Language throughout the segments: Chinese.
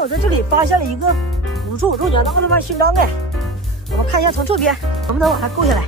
我在这里发现了一个五十五周年的奥特曼勋章哎，我们看一下从这边能不能往下够下来。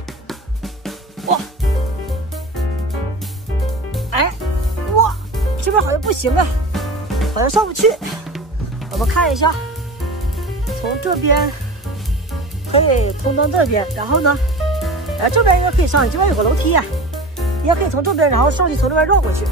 哇，哎，哇，这边好像不行啊，好像上不去。我们看一下，从这边可以通到这边，然后呢，哎，这边应该可以上，这边有个楼梯呀，应该可以从这边然后上去，从这边绕过去。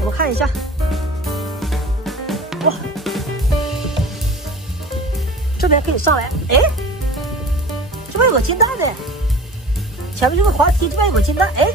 我们看一下，哇。这边可以上来，哎，这边有个金蛋呢，前面是个滑梯，这边有个金蛋，哎，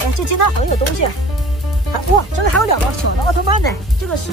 哎，这金蛋好像有东西，还哇，这边还有两个小的奥特曼呢，这个是，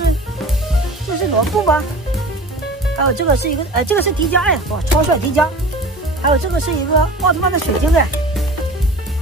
这是罗布吗？还有这个是一个，哎，这个是迪迦哎，哇，超帅迪迦，还有这个是一个奥特曼的水晶哎，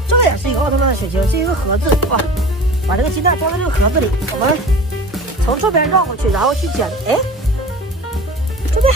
这个也是一个奥特曼的水晶，是一个盒子哇，把这个金蛋装在这个盒子里，我们从这边绕过去，然后去捡，哎。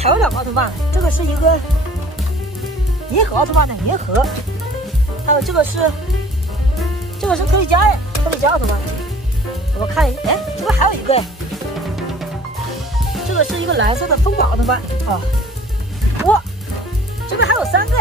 还有两个奥特曼，这个是一个银河奥特曼的银河，还有这个是这个是特利迦哎，特利迦奥特曼。我看一下，哎，这边还有一个，这个是一个蓝色的风暴奥特曼啊。哇，这边还有三个，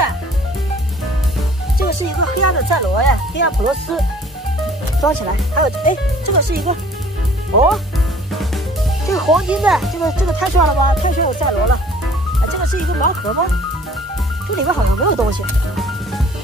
这个是一个黑暗的赛罗哎，黑暗普罗斯，装起来。还有哎，这个是一个哦。黄金的，这个这个太帅了吧！太帅有赛罗了。啊，这个是一个盲盒吗？这里面好像没有东西。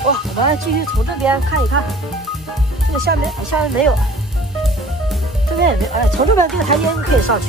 哇，我们继续从这边看一看。这个下面下面没有，这边也没。哎，从这边这个台阶可以上去。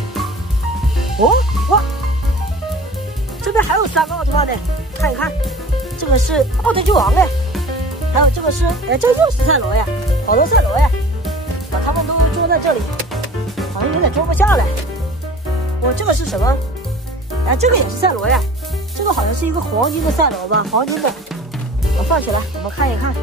哦，哇，这边还有三个奥特曼呢，看一看。这个是奥特之王哎，还有这个是，哎，这又是赛罗呀，好多赛罗呀，把他们都装在这里，好像有点装不下来。我这个是什么？哎，这个也是赛罗呀，这个好像是一个黄金的赛罗吧，黄金的。我放起来，我们看一看。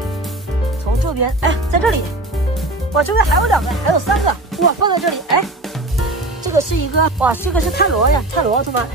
从这边，哎，在这里。哇，这边还有两个，还有三个。哇，放在这里，哎，这个是一个，哇，这个是泰罗呀，泰罗奥特曼。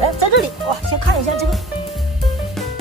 哎，在这里，哇，先看一下这个，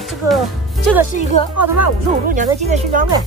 这个，这个是一个奥特曼五十五周年的纪念勋章哎，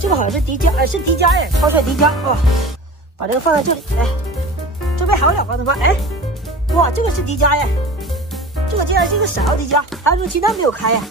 这个好像是迪迦，哎，是迪迦哎，超帅迪迦啊，把这个放在这里，哎。这边还有两个奥特曼，哎，哇，这个是迪迦耶，这个竟然是一个闪耀迪迦，还有这个鸡蛋没有开呀，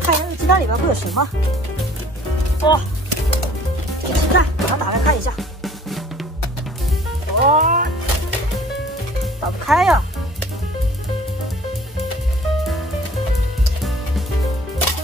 看一下这个鸡蛋里面会有什么？哇，这个鸡蛋，把它打开看一下，哇，打不开呀，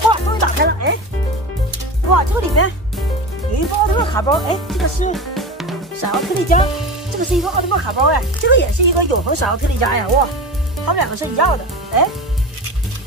哇，终于打开了，哎，哇，这个里面有一个奥特曼卡包，哎，这个是闪耀特利迦。个是一个奥特曼卡包哎，这个也是一个永恒闪耀特利迦呀，哇，他们两个是一样的。哎，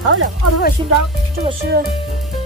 还有两个奥特曼勋章，这个是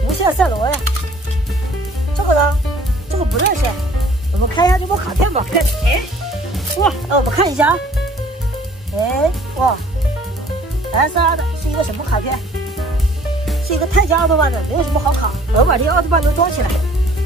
无限赛罗呀，这个呢，这个不认识，我们开一下这波卡片吧，哎，哇，呃，我们看一下，哎，哇，S R 的是一个什么卡片？是一个泰迦奥特曼的，没有什么好卡，我们把这些奥特曼都装起来，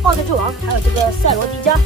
奥特之王，还有这个赛罗迪迦。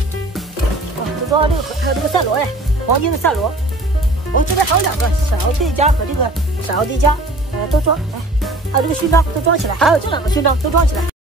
装这个盒，还有这个赛罗哎，黄金的赛罗。我们这边还有两个闪耀迪迦和这个闪耀迪迦，呃，都装哎，还有这个勋章都装起来，还有这两个勋章都装起来。